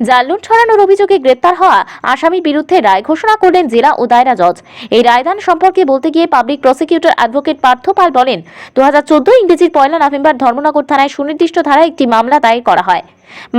জাল নোট ছড়ানোর অভিযোগে গ্রেপ্তার হওয়া আসামির বিরুদ্ধে রায় ঘোষণা করলেন জেলা ও দায়রা জজ। এই রায়দান সম্পর্কে বলতে গিয়ে public prosecutor advocate Partha Pal বলেন দু হাজার চোদ্দ ইংরেজির পয়লা নভেম্বর ধর্মনগর থানায় সুনির্দিষ্ট ধারায় একটি মামলা দায়ের করা হয়।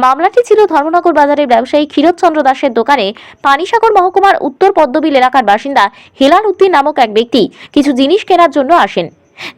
মামলাটি ছিল ধর্মনগর বাজারের ব্যবসায়ী ক্ষীরোদচন্দ্র দাসের দোকানে পানিসাগর মহকুমার উত্তর পদ্মবিল এলাকার বাসিন্দা হেলাল উদ্দিন নামক এক ব্যক্তি কিছু জিনিস কেনার জন্য আসেন।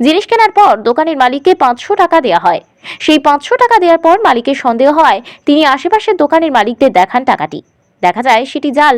জিনিস কেনার পর দোকানের মালিককে পাঁচশো টাকা দেওয়া হয়। সেই পাঁচশো টাকা দেওয়ার পর মালিকের সন্দেহ হয়, তিনি আশেপাশের দোকানের মালিকদের দেখান টাকাটি। দেখা যায় সেটি জাল।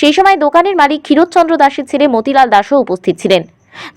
সেই সময় দোকানের মালিক ক্ষীরোদচন্দ্র দাসের ছেলে মতিলাল দাসও উপস্থিত ছিলেন।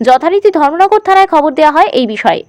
যথারীতি ধর্মনগর থানায় খবর দেওয়া হয় এই বিষয়ে।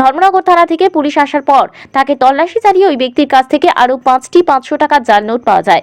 ধর্মনগর থানা থেকে পুলিশ আসার পর তাকে তল্লাশি চালিয়ে ওই ব্যক্তির কাছ থেকে আরও পাঁচটি পাঁচশো টাকার জাল নোট পাওয়া যায়।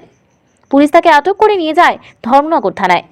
পুলিশ তাকে আটক করে নিয়ে যায় ধর্মনগর থানায়।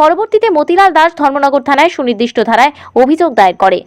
পরবর্তীতে মতিলাল দাস ধর্মনগর থানায় সুনির্দিষ্ট ধারায় অভিযোগ দায়ের করে।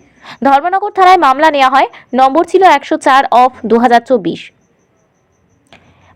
ধর্মনগর থানায় মামলা নেওয়া হয়, নম্বর ছিল একশো চার অফ দুহাজার চব্বিশ।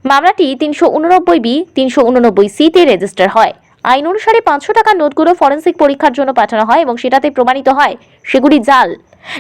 মামলাটি তিনশো উননব্বই বি, তিনশো উননব্বই সিতে রেজিস্টার হয়। আইন অনুসারে পাঁচশো টাকার নোটগুলো ফরেন্সিক পরীক্ষার জন্য পাঠানো হয় এবং সেটাতে প্রমাণিত হয় সেগুলি জাল।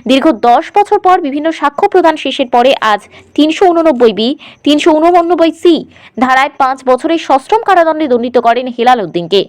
দীর্ঘ দশ বছর পর বিভিন্ন সাক্ষ্য প্রদান শেষের পরে আজ তিনশো উননব্বই বি, তিনশো উননব্বই সি ধারায় পাঁচ বছরের সশ্রম কারাদণ্ডে দণ্ডিত করেন হেলাল উদ্দিনকে।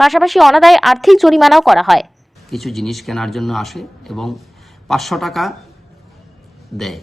পাশাপাশি অনাদায় আর্থিক জরিমানাও করা হয়। কিছু জিনিস কেনার জন্য আসে এবং পাঁচশো টাকা দেয়।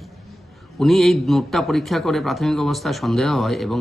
উনি এই নোটটা পরীক্ষা করে প্রাথমিক অবস্থায় সন্দেহ হয় এবং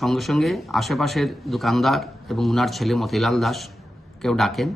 সঙ্গে সঙ্গে আশেপাশের দোকানদার এবং উনার ছেলে মতিলাল দাস কেউ ডাকেন।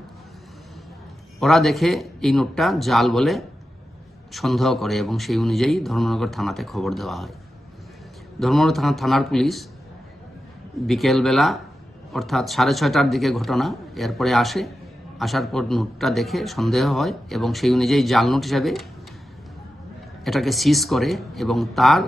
ওরা দেখে এই নোটটা জাল বলে সন্দেহ করে এবং সেই অনুযায়ী ধর্মনগর থানাতে খবর দেওয়া হয়। ধর্মনগর থানা থানার পুলিশ বিকেলবেলা অর্থাৎ সাড়ে ছয়টার দিকে ঘটনা, এরপরে আসে। আসার পর নোটটা দেখে সন্দেহ হয় এবং সেই অনুযায়ী জাল নোট হিসাবে এটাকে সিজ করে এবং তার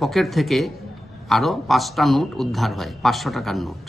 পকেট থেকে আরও পাঁচটা নোট উদ্ধার হয়, পাঁচশো টাকার নোট।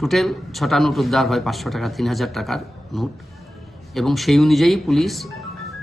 টোটাল ছটা নোট উদ্ধার হয়, পাঁচশো টাকা, তিন হাজার টাকার নোট। এবং সেই অনুযায়ী পুলিশ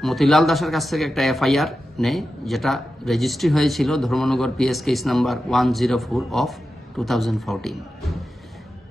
মতিলাল দাসের কাছ থেকে একটা এফআইআর নেয়, যেটা রেজিস্ট্রি হয়েছিল Dharmanagar PS case number one zero four of two thousand fourteen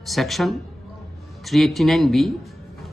section three eighty nine B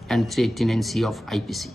and three eighty nine C of IPC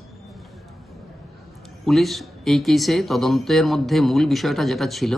police এই কেসে তদন্তের মধ্যে মূল বিষয়টা যেটা ছিল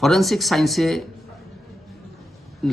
ফরেন্সিক সায়েন্সে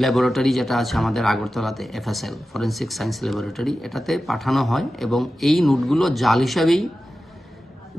ল্যাবরেটরি যেটা আছে আমাদের আগরতলাতে এফএসএল ফরেন্সিক সায়েন্স ল্যাবরেটরি এটাতে পাঠানো হয় এবং এই নোটগুলো জাল হিসাবেই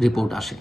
রিপোর্ট আসে।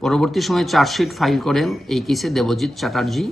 পরবর্তী সময়ে চার্জশিট ফাইল করেন এই কেসে দেবজিৎ চ্যাটার্জি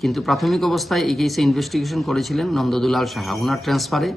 কিন্তু প্রাথমিক অবস্থায় এই কেসে ইনভেস্টিগেশন করেছিলেন নন্দদুলাল সাহা। ওনার ট্রান্সফারে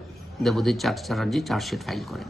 চ্যাট- চ্যাটার্জি চার্জশিট ফাইল করেন।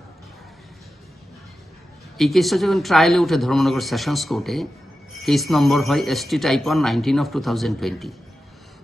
এই কেসটা যখন ট্রায়ালে উঠে ধর্মনগর সেশনস কোর্টে কেস নম্বর হয় ST type one nineteen of two thousand twenty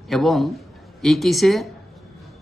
এবং এই কেসে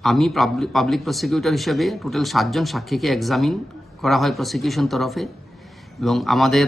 আমি পাবলিক প্রসিকিউটর হিসেবে টোটাল সাতজন সাক্ষীকে এক্সামিন করা হয় প্রসিকিউশন তরফে। এবং আমাদের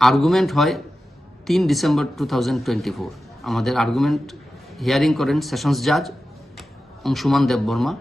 আর্গুমেন্ট হয় তিন December two thousand twenty four আমাদের আর্গুমেন্ট হিয়ারিং করেন সেশনস জাজ অংশুমান দেববর্মা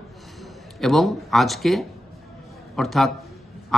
এবং আজকে, অর্থাৎ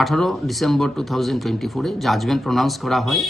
আঠারো ডিসেম্বর টু থাউজেন্ড টোয়েন্টি ফোরে জাজমেন্ট প্রনাউন্স করা হয়।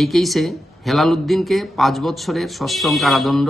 এই কেসে হেলাল উদ্দিনকে পাঁচ বছরের সশ্রম কারাদণ্ড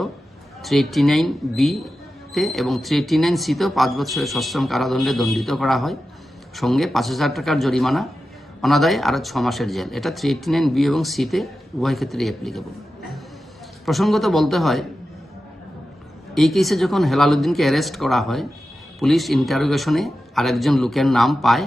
থ্রি এইটটি নাইন বিতে এবং থ্রি এইটটি নাইন সিতেও পাঁচ বছরের সশ্রম কারাদণ্ডে দণ্ডিত করা হয়। সঙ্গে পাঁচ হাজার টাকার জরিমানা, অনাদায়ে আরও ছ মাসের জেল। এটা থ্রি এইটটি নাইন বি এবং সিতে উভয় ক্ষেত্রেই অ্যাপ্লিকেবল প্রসঙ্গত বলতে হয়, এই কেসে যখন হেলালুদ্দিনকে অ্যারেস্ট করা হয়, পুলিশ ইন্টারোগেশনে আরেকজন লোকের নাম পায়,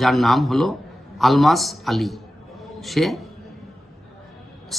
যার নাম হলো আলমাস আলী। সে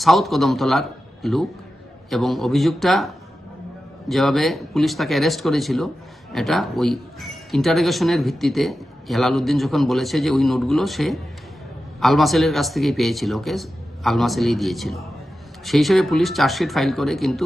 সাউথ কদমতলার লোক এবং অভিযোগটা যেভাবে পুলিশ তাকে অ্যারেস্ট করেছিল, এটা ওই ইন্টারোগেশনের ভিত্তিতে হেলালুদ্দিন যখন বলেছে যে ওই নোটগুলো সে আলমাসেলের কাছ থেকেই পেয়েছিল, ওকে আলমাসেলেই দিয়েছিল। সেই হিসেবে পুলিশ চার্জশিট ফাইল করে, কিন্তু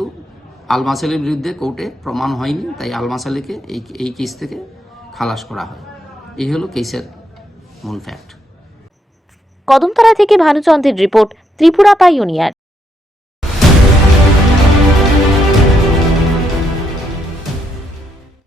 আলমাসালির বিরুদ্ধে কোর্টে প্রমাণ হয়নি, তাই আলমাসালিকে এই এই কেস থেকে খালাস করা হয়। এই হলো কেসের মূল ফ্যাক্ট কদমতলা থেকে ভানুচন্দ্রের রিপোর্ট ত্রিপুরা পাইওনিয়ার